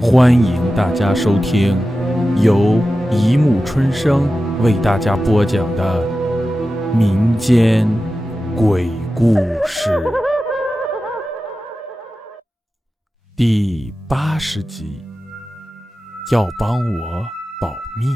欢迎大家收听由一木春生为大家播讲的民间鬼故事第八十集。要帮我保密。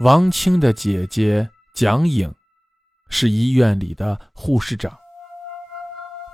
王清的姐姐蒋颖是医院里的护士长，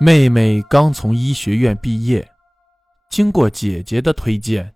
妹妹刚从医学院毕业。经过姐姐的推荐，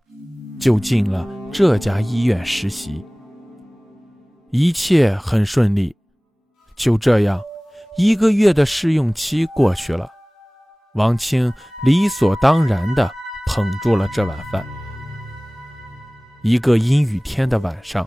就进了这家医院实习。一切很顺利，就这样，一个月的试用期过去了，王清理所当然地捧住了这碗饭。一个阴雨天的晚上，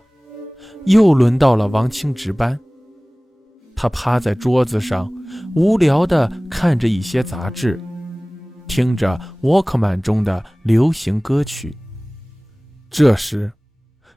又轮到了王清值班。他趴在桌子上，无聊地看着一些杂志。听着 Walkman 中的流行歌曲。这时，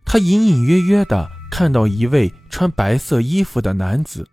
他隐隐约约地看到一位穿白色衣服的男子。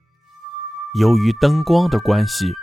由于灯光的关系，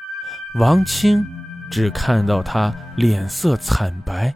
王清只看到他脸色惨白，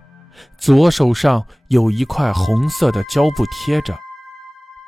左手上有一块红色的胶布贴着，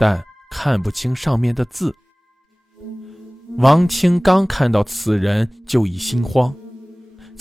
但看不清上面的字。王清刚看到此人，就已心慌。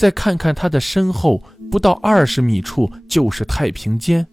再看看他的身后，不到二十米处就是太平间，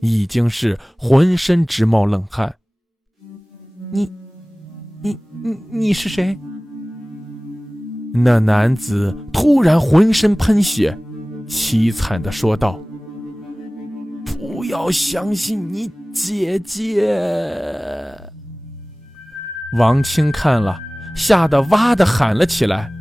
已经是浑身直冒冷汗。你，你，你，你是谁？那男子突然浑身喷血，凄惨的说道：“不要相信你姐姐。”王清看了，吓得哇的喊了起来，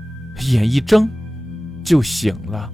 眼一睁。就醒了。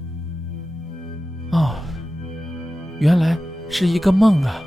哦，原来是一个梦啊！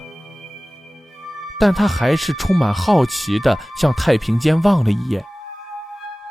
但他还是充满好奇的向太平间望了一眼。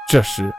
这时，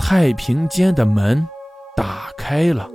太平间的门打开了，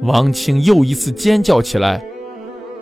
王清又一次尖叫起来，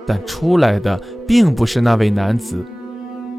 但出来的并不是那位男子，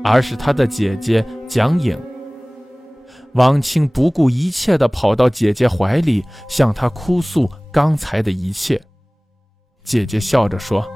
而是他的姐姐蒋颖。王清不顾一切地跑到姐姐怀里，向她哭诉刚才的一切。姐姐笑着说：“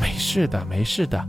没事的，没事的。”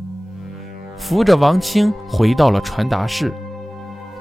扶着王清回到了传达室。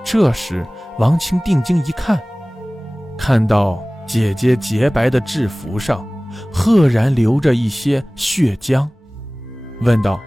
这时，王清定睛一看，看到姐姐洁白的制服上，赫然流着一些血浆，问道：“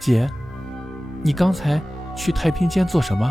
姐，你刚才去太平间做什么？”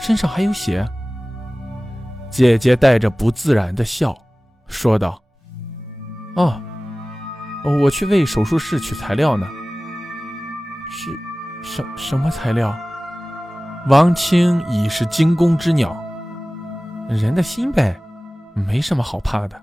身上还有血。姐姐带着不自然的笑，说道：“哦，我去为手术室取材料呢。是，什什么材料？”王清已是惊弓之鸟，人的心呗，没什么好怕的。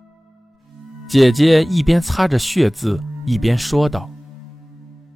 姐姐一边擦着血渍，一边说道。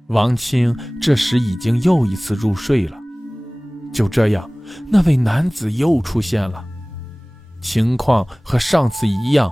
王清这时已经又一次入睡了。就这样。那位男子又出现了，情况和上次一样，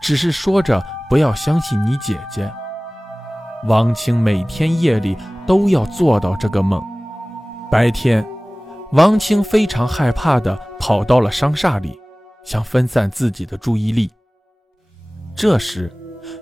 只是说着不要相信你姐姐。王清每天夜里都要做到这个梦。白天，王清非常害怕的跑到了商厦里，想分散自己的注意力。这时，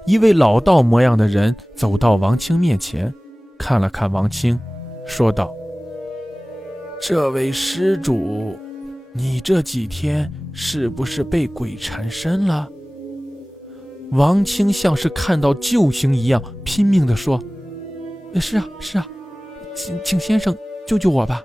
一位老道模样的人走到王清面前，看了看王清，说道。这位施主，你这几天是不是被鬼缠身了？王清像是看到救星一样，拼命地说：“是啊，是啊，请请先生救救我吧。”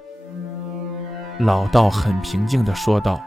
老道很平静地说道：“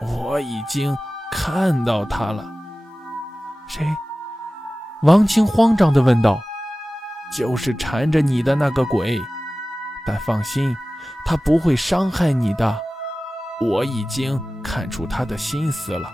我已经看到他了。”谁？王清慌张地问道：“就是缠着你的那个鬼，但放心。”他不会伤害你的，我已经看出他的心思了。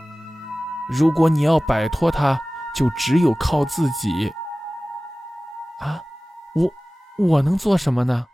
如果你要摆脱他，就只有靠自己。啊，我我能做什么呢？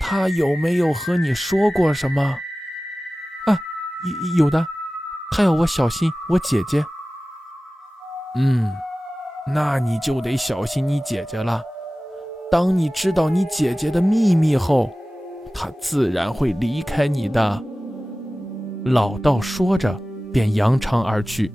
他有没有和你说过什么？啊，有有的，他要我小心我姐姐。嗯，那你就得小心你姐姐了。当你知道你姐姐的秘密后。他自然会离开你的。老道说着，便扬长而去。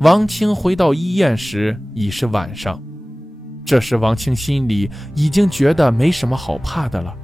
王清回到医院时已是晚上，这时王清心里已经觉得没什么好怕的了，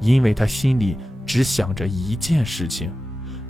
因为他心里只想着一件事情：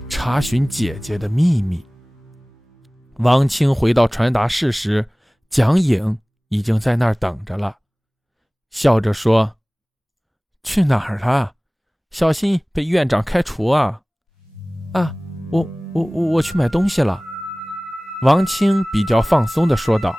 查询姐姐的秘密。王清回到传达室时，蒋颖已经在那儿等着了，笑着说：“去哪儿了？小心被院长开除啊！”啊，我我我我去买东西了。王清比较放松地说道：“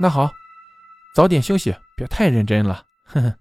那好，早点休息，别太认真了。”呵呵。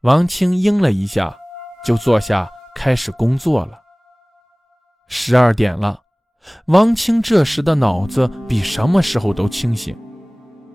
王清应了一下，就坐下开始工作了。十二点了，王清这时的脑子比什么时候都清醒，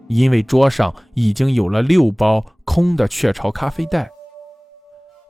因为桌上已经有了六包空的雀巢咖啡袋。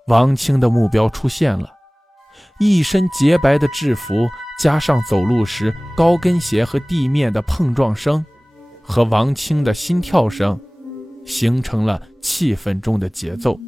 王清的目标出现了。一身洁白的制服，加上走路时高跟鞋和地面的碰撞声，和王清的心跳声，形成了气氛中的节奏。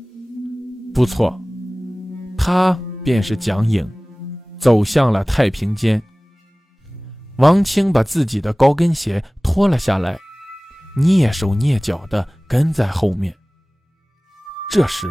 不错，他便是蒋颖，走向了太平间。王清把自己的高跟鞋脱了下来，蹑手蹑脚地跟在后面。这时，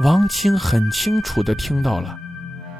王青很清楚地听到了。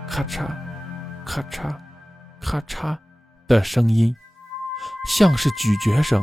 咔嚓，咔嚓，咔嚓的声音，像是咀嚼声。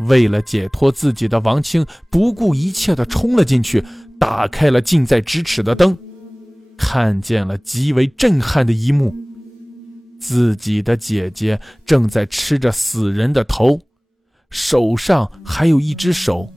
为了解脱自己的王青，不顾一切地冲了进去，打开了近在咫尺的灯，看见了极为震撼的一幕：自己的姐姐正在吃着死人的头，手上还有一只手，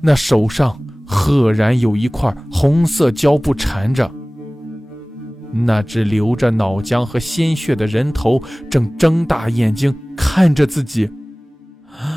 那手上赫然有一块红色胶布缠着。那只流着脑浆和鲜血的人头正睁大眼睛看着自己，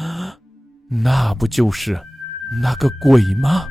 那不就是那个鬼吗？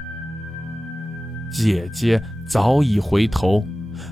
姐姐早已回头，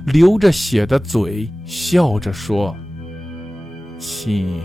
流着血的嘴笑着说：“请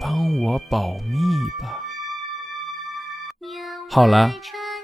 帮我保密吧。”好了，